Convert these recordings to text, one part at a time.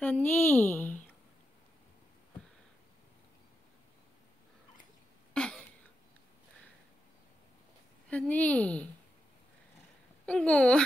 선이. 선이. 아이고.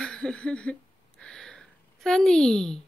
선이.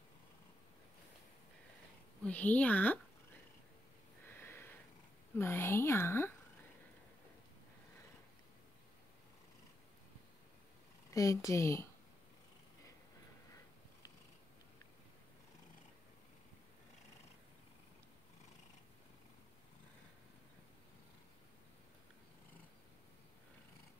뭐해야? 뭐해야? 돼지.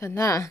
선아.